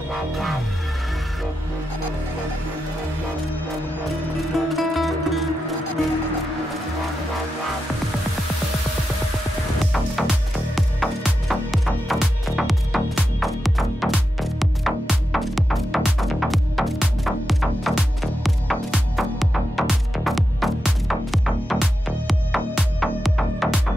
Wow.